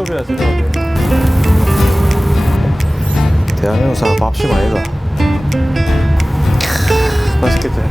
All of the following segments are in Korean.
야키토리라 생각하네. 대한민국 사람 밥심 아이가. 캬, 맛있겠다.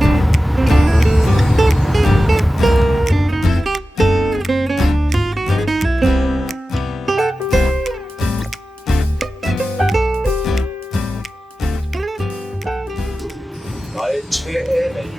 나의 최애 메뉴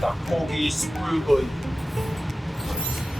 닭고기 숯불거이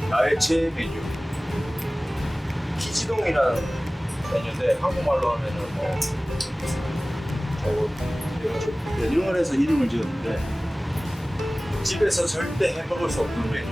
나의 최애 메뉴 키지동이라는 메뉴인데 한국말로 하면은 뭐 저거 내가 좀 변형을 해서 이름을 지었는데 집에서 절대 해 먹을 수 없는 메뉴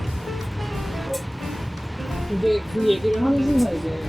이게 그 얘기를 하는 순간 이제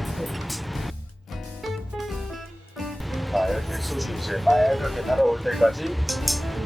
자 이렇게 숯이 이제 빨갛게 달아올 때까지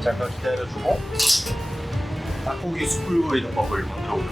잠깐 기다려주고 닭고기 숯불구이는 법을 만들어 오는.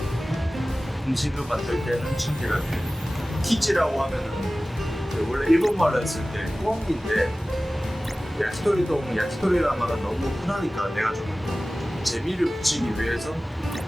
음식을 만들 때는 천재가 돼요. 키지라고 하면은 그 원래 일본말로 했을 때 꽁인데 야키토리도 야키토리라는 말은 너무 흔하니까 내가 좀 재미를 붙이기 위해서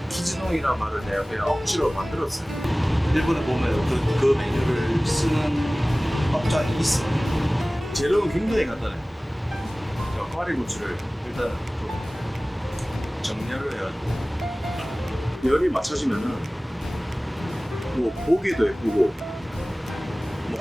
키즈동이라는 말을 내가 그냥 억지로 만들었어요. 일본에 보면 그, 그 메뉴를 쓰는 업장이 있어. 재료는 굉장히 간단해. 자, 꽈리고추를 일단은 좀 정렬을 해가지고 열이 맞춰지면은 뭐 보기도 예쁘고 뭐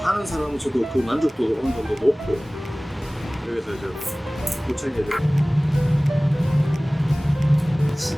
하는 사람은 저도 그 만족도가 어느 정도 높고 여기서 이제 고창이들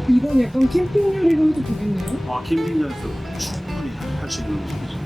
이건 약간 캠핑 요리로 해도 되겠네요? 아 캠핑장에서 충분히 할 수 있는 음식이지.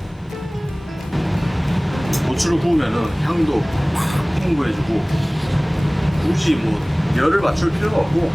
고추를 구우면은 향도 팍 풍부해지고 굳이 뭐 열을 맞출 필요가 없고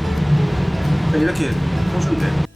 그냥 이렇게 구우면 돼.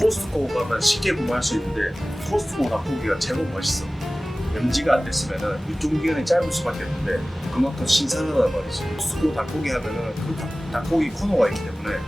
코스트코 가면 쉽게 구매할 수 있는데 코스트코 닭고기가 제법 맛있어. 염지가 안 됐으면은 유통기한이 짧을 수밖에 없는데 그만큼 신선하다는 말이지. 코스트코 닭고기 하면은 그 닭- 닭고기 코너가 있기 때문에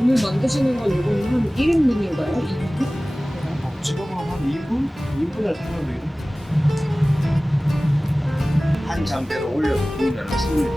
오늘 만드시는 건 이건 한 1인분인가요? 2인분? 지금은 한 2분? 2분에 생각되거든 한 장대로 올려서 구우면 충분히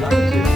가능해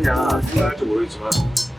아니냐 생각할지 모르겠지만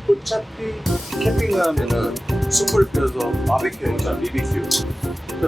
어차피 캠핑 가면은 숯불 피워서 바베큐 해먹자 BBQ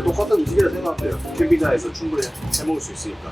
똑같은 음식이라 생각해요. 캠핑장에서 충분히 해먹을 수 있으니까.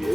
위에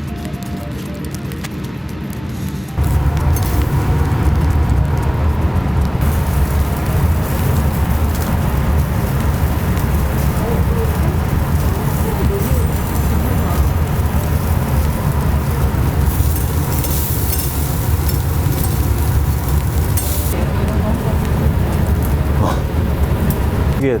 이게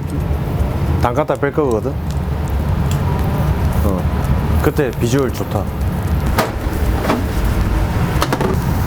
담갔다 뺄 거거든. 어. 그때 비주얼 좋다.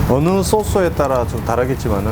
어느 소스에 따라 좀 다르겠지만은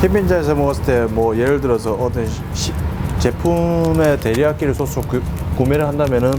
캠핑장에서 먹었을 때 뭐 예를 들어서 어떤 시- 제품의 데리야끼를 소스 구, 구매를 한다면은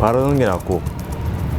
바르는 게 낫고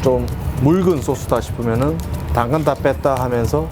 좀 묽은 소스다 싶으면은 담갔다 뺐다 하면서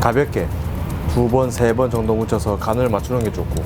가볍게 두 번, 세 번 정도 묻혀서 간을 맞추는 게 좋고.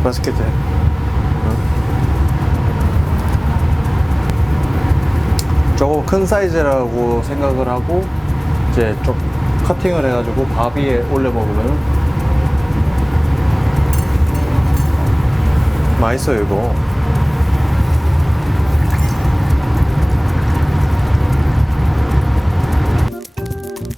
캬, 맛있겠다. 어? 조금 큰 사이즈라고 생각을 하고 이제 좀 커팅을 해가지고 밥 위에 올려 먹으면 맛있어요 이거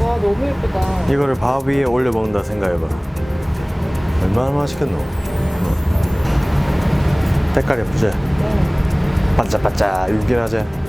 와 너무 예쁘다. 이거를 밥 위에 올려 먹는다 생각해봐 얼마나 맛있겠노 어. 색깔 예쁘지? 네. 반짝반짝 윤기나제.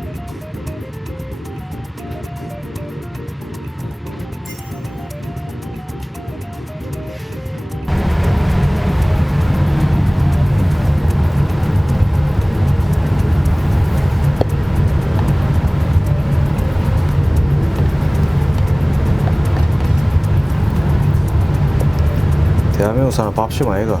대한민국 사람 밥심 아이가.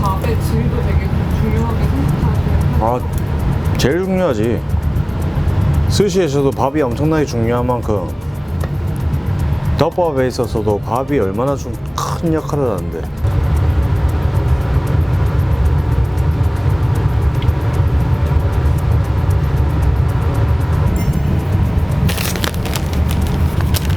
밥의 질도 되게 중요하게 생각하시는 아, 제일 중요하지. 스시에서도 밥이 엄청나게 중요한 만큼 덮밥에 있어서도 밥이 얼마나 좀 큰 역할을 하는데.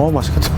어, 맛있겠다.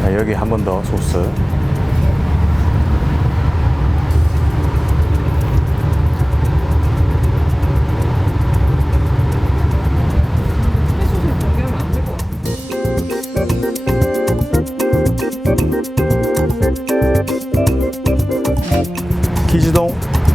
자, 여기 한 번 더 소스.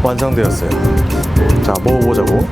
완성되었어요. 자, 먹어보자고.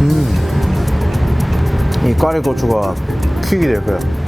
음. 이 꽈리 고추가 퀵이 될 거야.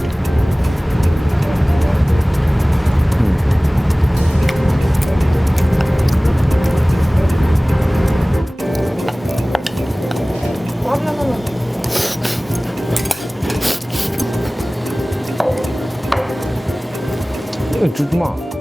이거 주지 마.